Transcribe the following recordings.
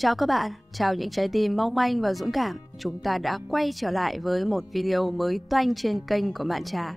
Chào các bạn, chào những trái tim mong manh và dũng cảm. Chúng ta đã quay trở lại với một video mới toanh trên kênh của bạn Trà.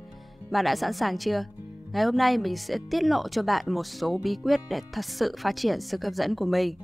Bạn đã sẵn sàng chưa? Ngày hôm nay mình sẽ tiết lộ cho bạn một số bí quyết để thật sự phát triển sức hấp dẫn của mình.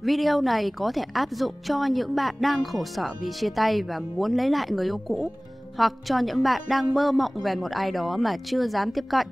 Video này có thể áp dụng cho những bạn đang khổ sở vì chia tay và muốn lấy lại người yêu cũ, hoặc cho những bạn đang mơ mộng về một ai đó mà chưa dám tiếp cận,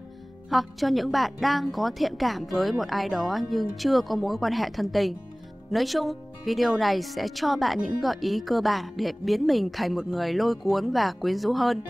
hoặc cho những bạn đang có thiện cảm với một ai đó nhưng chưa có mối quan hệ thân tình Nói chung, video này sẽ cho bạn những gợi ý cơ bản để biến mình thành một người lôi cuốn và quyến rũ hơn.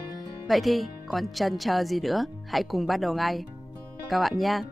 Vậy thì còn chần chờ gì nữa, hãy cùng bắt đầu ngay. Các bạn nha!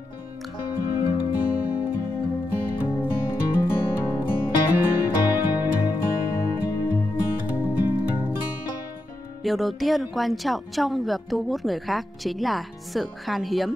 Điều đầu tiên quan trọng trong việc thu hút người khác chính là sự khan hiếm.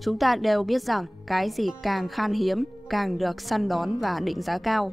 Chúng ta đều biết rằng cái gì càng khan hiếm càng được săn đón và định giá cao.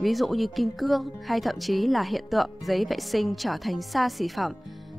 Ví dụ như kim cương hay thậm chí là hiện tượng giấy vệ sinh trở thành xa xỉ phẩm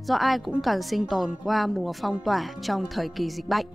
do ai cũng cần sinh tồn qua mùa phong tỏa trong thời kỳ dịch bệnh.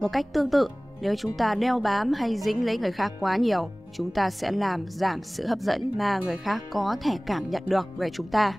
Một cách tương tự, nếu chúng ta đeo bám hay dính lấy người khác quá nhiều, chúng ta sẽ làm giảm sự hấp dẫn mà người khác có thể cảm nhận được về chúng ta.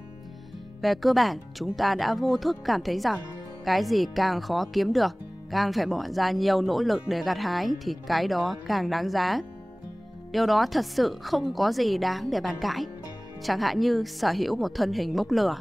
Về cơ bản, chúng ta đã vô thức cảm thấy rằng cái gì càng khó kiếm được càng phải bỏ ra nhiều nỗ lực để gặt hái thì cái đó càng đáng giá. Điều đó thật sự không có gì đáng để bàn cãi. Chẳng hạn như sở hữu một thân hình bốc lửa,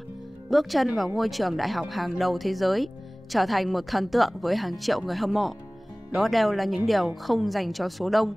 bước chân vào ngôi trường đại học hàng đầu thế giới, trở thành một thần tượng với hàng triệu người hâm mộ. Đó đều là những điều không dành cho số đông.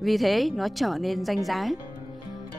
Vì thế nó trở nên danh giá.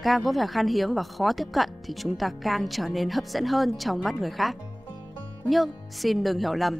Càng có vẻ khan hiếm và khó tiếp cận thì chúng ta càng trở nên hấp dẫn hơn trong mắt người khác. Nhưng xin đừng hiểu lầm,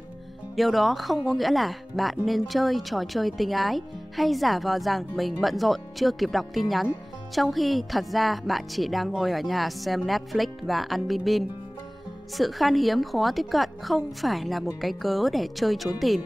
Điều đó không có nghĩa là bạn nên chơi trò chơi tình ái hay giả vờ rằng mình bận rộn chưa kịp đọc tin nhắn, trong khi thật ra bạn chỉ đang ngồi ở nhà xem Netflix và ăn bim bim. Sự khan hiếm khó tiếp cận không phải là một cái cớ để chơi trốn tìm.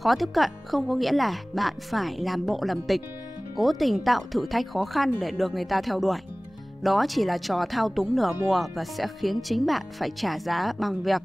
Khó tiếp cận không có nghĩa là bạn phải làm bộ làm tịch, cố tình tạo thử thách khó khăn để được người ta theo đuổi. Đó chỉ là trò thao túng nửa mùa và sẽ khiến chính bạn phải trả giá bằng việc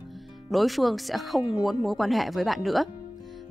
đối phương sẽ không muốn mối quan hệ với bạn nữa.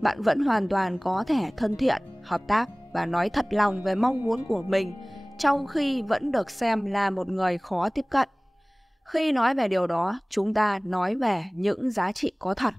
Bạn vẫn hoàn toàn có thể thân thiện, hợp tác và nói thật lòng về mong muốn của mình, trong khi vẫn được xem là một người khó tiếp cận. Khi nói về điều đó, chúng ta nói về những giá trị có thật.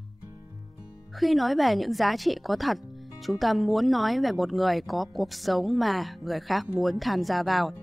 Khi nói về những giá trị có thật, chúng ta muốn nói về một người có cuộc sống mà người khác muốn tham gia vào.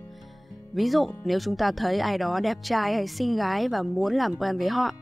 Ví dụ, nếu chúng ta thấy ai đó đẹp trai hay xinh gái và muốn làm quen với họ,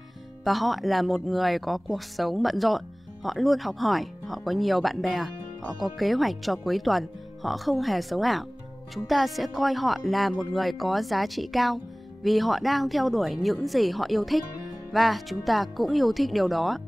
và họ là một người có cuộc sống bận rộn. Họ luôn học hỏi, họ có nhiều bạn bè, họ có kế hoạch cho cuối tuần, họ không hề sống ảo. Chúng ta sẽ coi họ là một người có giá trị cao vì họ đang theo đuổi những gì họ yêu thích và chúng ta cũng yêu thích điều đó.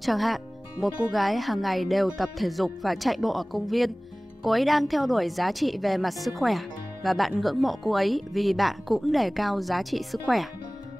Chẳng hạn, một cô gái hàng ngày đều tập thể dục và chạy bộ ở công viên. Cô ấy đang theo đuổi giá trị về mặt sức khỏe và bạn ngưỡng mộ cô ấy vì bạn cũng đề cao giá trị sức khỏe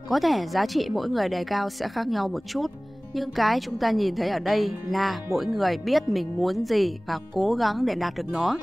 có thể giá trị mỗi người đề cao sẽ khác nhau một chút, nhưng cái chúng ta nhìn thấy ở đây là mỗi người biết mình muốn gì và cố gắng để đạt được nó.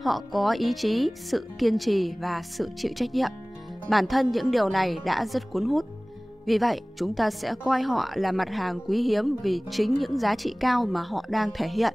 Họ có ý chí, sự kiên trì và sự chịu trách nhiệm. Bản thân những điều này đã rất cuốn hút. Vì vậy, chúng ta sẽ coi họ là mặt hàng quý hiếm vì chính những giá trị cao mà họ đang thể hiện.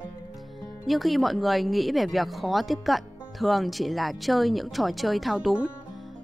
Nhưng khi mọi người nghĩ về việc khó tiếp cận, thường chỉ là chơi những trò chơi thao túng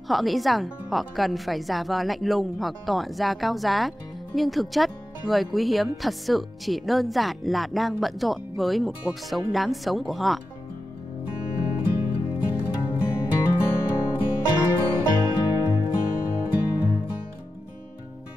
Họ nghĩ rằng họ cần phải giả vờ lạnh lùng hoặc tỏ ra cao giá, nhưng thực chất người quý hiếm thật sự chỉ đơn giản là đang bận rộn với một cuộc sống đáng sống của họ.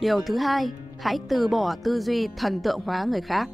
Điều thứ hai, hãy từ bỏ tư duy thần tượng hóa người khác.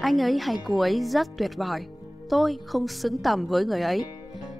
Anh ấy hay cô ấy rất tuyệt vời, tôi không xứng tầm với người ấy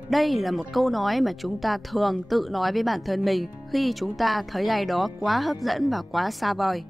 đây là một câu nói mà chúng ta thường tự nói với bản thân mình khi chúng ta thấy ai đó quá hấp dẫn và quá xa vời.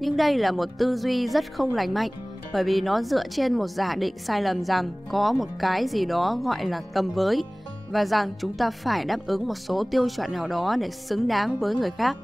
Nhưng đây là một tư duy rất không lành mạnh, bởi vì nó dựa trên một giả định sai lầm rằng có một cái gì đó gọi là tầm với và rằng chúng ta phải đáp ứng một số tiêu chuẩn nào đó để xứng đáng với người khác.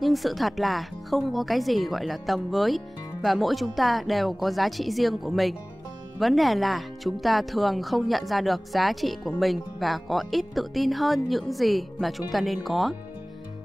Nhưng sự thật là không có cái gì gọi là tầm với và mỗi chúng ta đều có giá trị riêng của mình Vấn đề là chúng ta thường không nhận ra được giá trị của mình và có ít tự tin hơn những gì mà chúng ta nên có.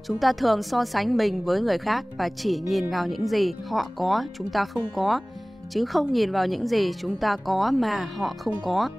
Chúng ta thường so sánh mình với người khác và chỉ nhìn vào những gì họ có chúng ta không có, chứ không nhìn vào những gì chúng ta có mà họ không có.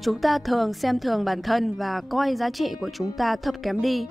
Chúng ta thường xem thường bản thân và coi giá trị của chúng ta thấp kém đi.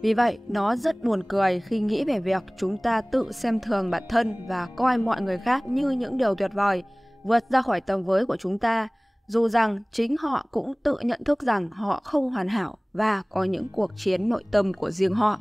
Vì vậy, nó rất buồn cười khi nghĩ về việc chúng ta tự xem thường bản thân và coi mọi người khác như những điều tuyệt vời, vượt ra khỏi tầm với của chúng ta, dù rằng chính họ cũng tự nhận thức rằng họ không hoàn hảo và có những cuộc chiến nội tâm của riêng họ.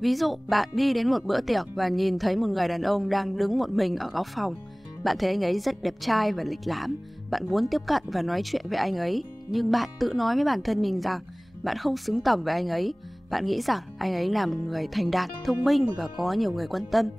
Ví dụ, bạn đi đến một bữa tiệc và nhìn thấy một người đàn ông đang đứng một mình ở góc phòng. Bạn thấy anh ấy rất đẹp trai và lịch lãm. Bạn muốn tiếp cận và nói chuyện với anh ấy, nhưng bạn tự nói với bản thân mình rằng bạn không xứng tầm với anh ấy. Bạn nghĩ rằng anh ấy là một người thành đạt, thông minh và có nhiều người quan tâm.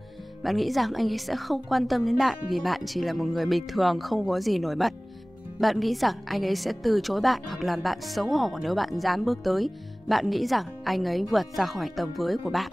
Bạn nghĩ rằng anh ấy sẽ không quan tâm đến bạn vì bạn chỉ là một người bình thường, không có gì nổi bật. Bạn nghĩ rằng anh ấy sẽ từ chối bạn hoặc làm bạn xấu hổ nếu bạn dám bước tới. Bạn nghĩ rằng anh ấy vượt ra khỏi tầm với của bạn.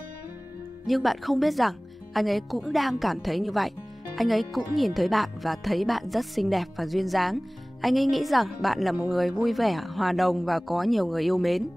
Nhưng bạn không biết rằng anh ấy cũng đang cảm thấy như vậy. Anh ấy cũng nhìn thấy bạn và thấy bạn rất xinh đẹp và duyên dáng. Anh ấy nghĩ rằng bạn là một người vui vẻ, hòa đồng và có nhiều người yêu mến.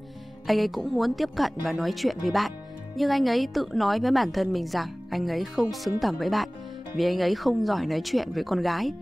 Anh ấy cũng muốn tiếp cận và nói chuyện với bạn. Nhưng anh ấy tự nói với bản thân mình rằng anh ấy không xứng tầm với bạn vì anh ấy không giỏi nói chuyện với con gái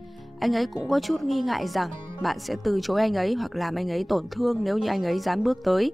anh ấy cũng có chút nghi ngại rằng bạn sẽ từ chối anh ấy hoặc làm anh ấy tổn thương nếu như anh ấy dám bước tới.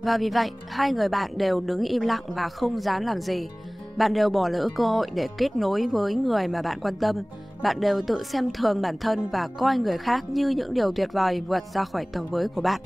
Và vì vậy, hai người bạn đều đứng im lặng và không dám làm gì. Bạn đều bỏ lỡ cơ hội để kết nối với người mà bạn quan tâm. Bạn đều tự xem thường bản thân và coi người khác như những điều tuyệt vời vượt ra khỏi tầm với của bạn.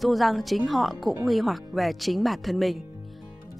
Dù rằng chính họ cũng nghi hoặc về chính bản thân mình.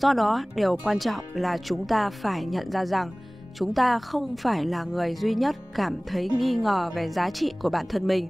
Do đó, điều quan trọng là chúng ta phải nhận ra rằng chúng ta không phải là người duy nhất cảm thấy nghi ngờ về giá trị của bản thân mình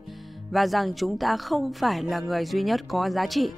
và rằng chúng ta không phải là người duy nhất có giá trị.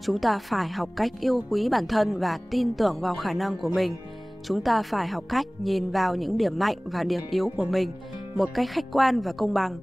Chúng ta phải học cách yêu quý bản thân và tin tưởng vào khả năng của mình. Chúng ta phải học cách nhìn vào những điểm mạnh và điểm yếu của mình một cách khách quan và công bằng.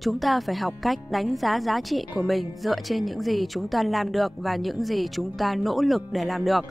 Chúng ta phải học cách đánh giá giá trị của mình dựa trên những gì chúng ta làm được và những gì chúng ta nỗ lực để làm được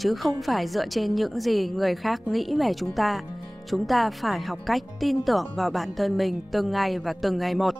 chứ không phải dựa trên những gì người khác nghĩ về chúng ta. Chúng ta phải học cách tin tưởng vào bản thân mình từng ngày và từng ngày một.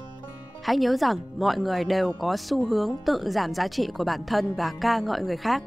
Hãy nhớ rằng mọi người đều có xu hướng tự giảm giá trị của bản thân và ca ngợi người khác.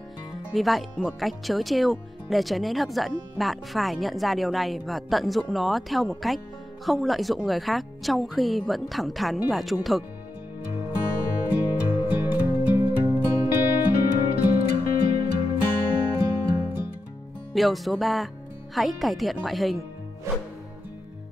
Vì vậy, một cách chớ trêu, để trở nên hấp dẫn, bạn phải nhận ra điều này và tận dụng nó theo một cách không lợi dụng người khác trong khi vẫn thẳng thắn và trung thực. Điều số 3. Hãy cải thiện ngoại hình.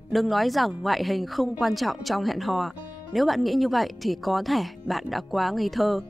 Đừng nói rằng ngoại hình không quan trọng trong hẹn hò. Nếu bạn nghĩ như vậy thì có thể bạn đã quá ngây thơ.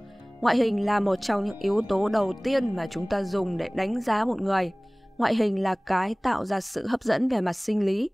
Ngoại hình là một trong những yếu tố đầu tiên mà chúng ta dùng để đánh giá một người. Ngoại hình là cái tạo ra sự hấp dẫn về mặt sinh lý.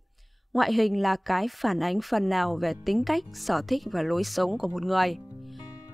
Ngoại hình là cái phản ánh phần nào về tính cách, sở thích và lối sống của một người.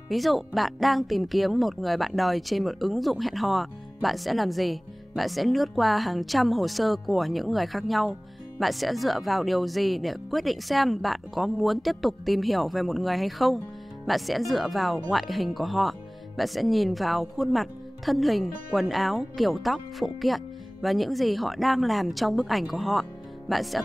Ví dụ, bạn đang tìm kiếm một người bạn đời trên một ứng dụng hẹn hò, bạn sẽ làm gì? Bạn sẽ lướt qua hàng trăm hồ sơ của những người khác nhau. Bạn sẽ dựa vào điều gì để quyết định xem bạn có muốn tiếp tục tìm hiểu về một người hay không? Bạn sẽ dựa vào ngoại hình của họ. Bạn sẽ nhìn vào khuôn mặt, thân hình, quần áo, kiểu tóc, phụ kiện và những gì họ đang làm trong bức ảnh của họ. Bạn sẽ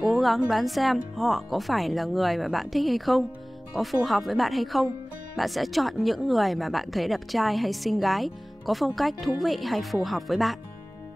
cố gắng đoán xem họ có phải là người mà bạn thích hay không, có phù hợp với bạn hay không. Bạn sẽ chọn những người mà bạn thấy đẹp trai hay xinh gái, có phong cách thú vị hay phù hợp với bạn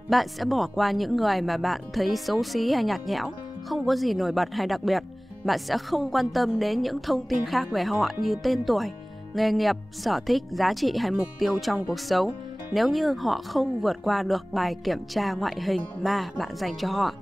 bạn sẽ bỏ qua những người mà bạn thấy xấu xí hay nhạt nhẽo, không có gì nổi bật hay đặc biệt. Bạn sẽ không quan tâm đến những thông tin khác về họ như tên tuổi, nghề nghiệp, sở thích, giá trị hay mục tiêu trong cuộc sống nếu như họ không vượt qua được bài kiểm tra ngoại hình mà bạn dành cho họ.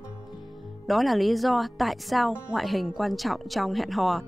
Đó là lý do tại sao ngoại hình quan trọng trong hẹn hò.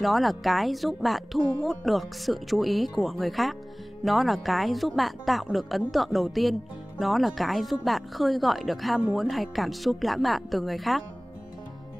Nó là cái giúp bạn thu hút được sự chú ý của người khác. Nó là cái giúp bạn tạo được ấn tượng đầu tiên nó là cái giúp bạn khơi gọi được ham muốn hay cảm xúc lãng mạn từ người khác.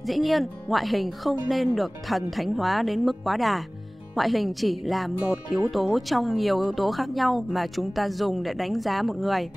Dĩ nhiên, ngoại hình không nên được thần thánh hóa đến mức quá đà. Ngoại hình chỉ là một yếu tố trong nhiều yếu tố khác nhau mà chúng ta dùng để đánh giá một người.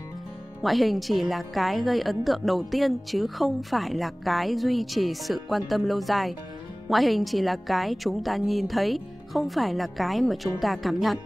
Ngoại hình chỉ là cái gây ấn tượng đầu tiên chứ không phải là cái duy trì sự quan tâm lâu dài. Ngoại hình chỉ là cái chúng ta nhìn thấy, không phải là cái mà chúng ta cảm nhận.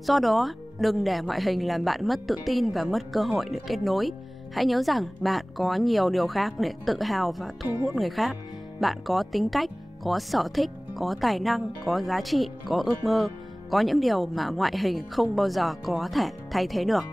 Do đó, Đừng để ngoại hình làm bạn mất tự tin và mất cơ hội để kết nối. Hãy nhớ rằng bạn có nhiều điều khác để tự hào và thu hút người khác. Bạn có tính cách, có sở thích, có tài năng, có giá trị, có ước mơ, có những điều mà ngoại hình không bao giờ có thể thay thế được.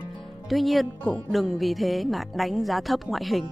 Tuy nhiên, cũng đừng vì thế mà đánh giá thấp ngoại hình.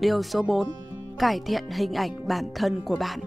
Điều số 4. Cải thiện hình ảnh bản thân của bạn.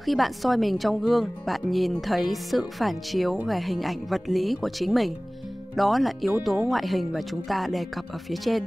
Khi bạn soi mình trong gương, bạn nhìn thấy sự phản chiếu về hình ảnh vật lý của chính mình. Đó là yếu tố ngoại hình mà chúng ta đề cập ở phía trên.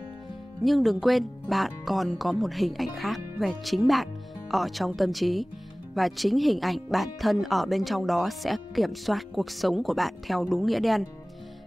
Nhưng đừng quên, bạn còn có một hình ảnh khác về chính bạn ở trong tâm trí và chính hình ảnh bản thân ở bên trong đó sẽ kiểm soát cuộc sống của bạn theo đúng nghĩa đen.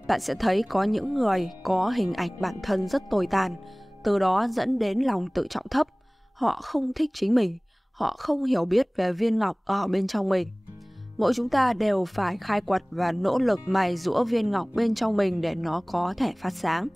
Bạn sẽ thấy có những người có hình ảnh bản thân rất tồi tàn, từ đó dẫn đến lòng tự trọng thấp. Họ không thích chính mình, họ không hiểu biết về viên ngọc ở bên trong mình. Mỗi chúng ta đều phải khai quật và nỗ lực mài rũa viên ngọc bên trong mình để nó có thể phát sáng.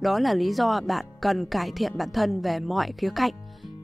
Đó là lý do bạn cần cải thiện bản thân về mọi khía cạnh,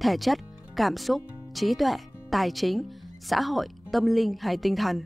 thể chất, cảm xúc, trí tuệ, tài chính, xã hội, tâm linh hay tinh thần.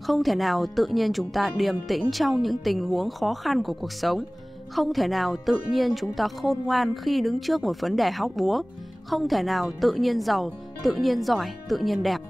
Không thể nào tự nhiên chúng ta điềm tĩnh trong những tình huống khó khăn của cuộc sống. Không thể nào tự nhiên chúng ta khôn ngoan khi đứng trước một vấn đề hóc búa. Không thể nào tự nhiên giàu, tự nhiên giỏi, tự nhiên đẹp.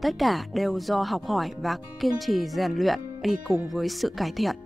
Tất cả đều do học hỏi và kiên trì rèn luyện đi cùng với sự cải thiện.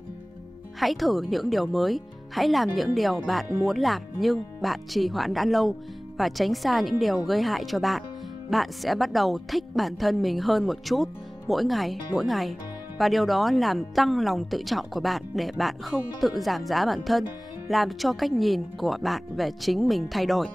Hãy thử những điều mới, hãy làm những điều bạn muốn làm nhưng bạn trì hoãn đã lâu và tránh xa những điều gây hại cho bạn bạn sẽ bắt đầu thích bản thân mình hơn một chút mỗi ngày mỗi ngày và điều đó làm tăng lòng tự trọng của bạn để bạn không tự giảm giá bản thân, làm cho cách nhìn của bạn về chính mình thay đổi.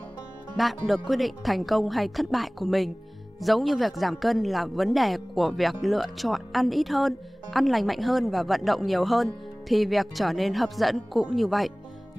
Bạn được quyết định thành công hay thất bại của mình, giống như việc giảm cân là vấn đề của việc lựa chọn ăn ít hơn, ăn lành mạnh hơn và vận động nhiều hơn, thì việc trở nên hấp dẫn cũng như vậy.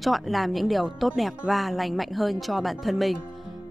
Chọn làm những điều tốt đẹp và lành mạnh hơn cho bản thân mình.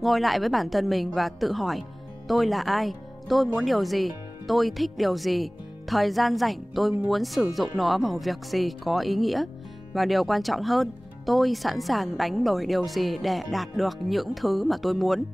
Ngồi lại với bản thân mình và tự hỏi, tôi là ai? Tôi muốn điều gì? Tôi thích điều gì? Thời gian rảnh tôi muốn sử dụng nó vào việc gì có ý nghĩa. Và điều quan trọng hơn, tôi sẵn sàng đánh đổi điều gì để đạt được những thứ mà tôi muốn.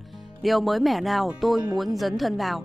Điều mới mẻ nào tôi muốn dấn thân vào?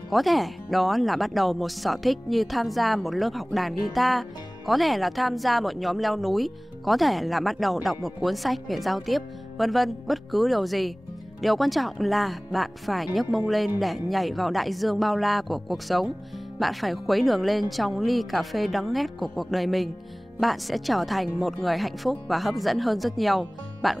Có thể đó là bắt đầu một sở thích như tham gia một lớp học đàn guitar, có thể là tham gia một nhóm leo núi, có thể là bắt đầu đọc một cuốn sách về giao tiếp, vân vân, bất cứ điều gì. Điều quan trọng là bạn phải nhấc mông lên để nhảy vào đại dương bao la của cuộc sống. Bạn phải khuấy đường lên trong ly cà phê đắng ngắt của cuộc đời mình. Bạn sẽ trở thành một người hạnh phúc và hấp dẫn hơn rất nhiều. Bạn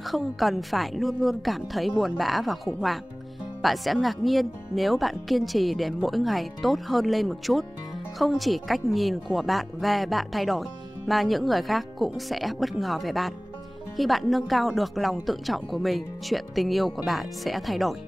không cần phải luôn luôn cảm thấy buồn bã và khủng hoảng. Bạn sẽ ngạc nhiên nếu bạn kiên trì để mỗi ngày tốt hơn lên một chút. Không chỉ cách nhìn của bạn về bạn thay đổi, mà những người khác cũng sẽ bất ngờ về bạn. Khi bạn nâng cao được lòng tự trọng của mình, chuyện tình yêu của bạn sẽ thay đổi.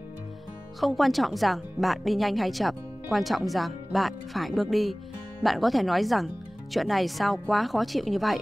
Không quan trọng rằng bạn đi nhanh hay chậm, quan trọng rằng bạn phải bước đi. Bạn có thể nói rằng chuyện này sao quá khó chịu như vậy.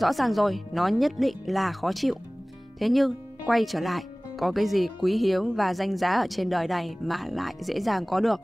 Rõ ràng rồi, nó nhất định là khó chịu. Thế nhưng, quay trở lại, có cái gì quý hiếm và danh giá ở trên đời này mà lại dễ dàng có được.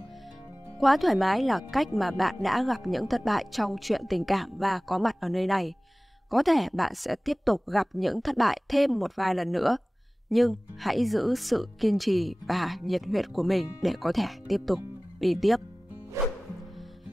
Quá thoải mái là cách mà bạn đã gặp những thất bại trong chuyện tình cảm và có mặt ở nơi này có thể bạn sẽ tiếp tục gặp những thất bại thêm một vài lần nữa nhưng hãy giữ sự kiên trì và nhiệt huyết của mình để có thể tiếp tục đi tiếp.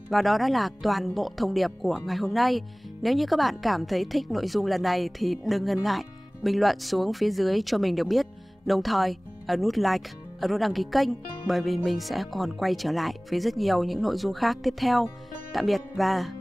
Và đó đã là toàn bộ thông điệp của ngày hôm nay. Nếu như các bạn cảm thấy thích nội dung lần này thì đừng ngần ngại bình luận xuống phía dưới cho mình được biết. Đồng thời, ấn nút like, ấn nút đăng ký kênh bởi vì mình sẽ còn quay trở lại với rất nhiều những nội dung khác tiếp theo. Tạm biệt và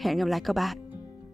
hẹn gặp lại các bạn.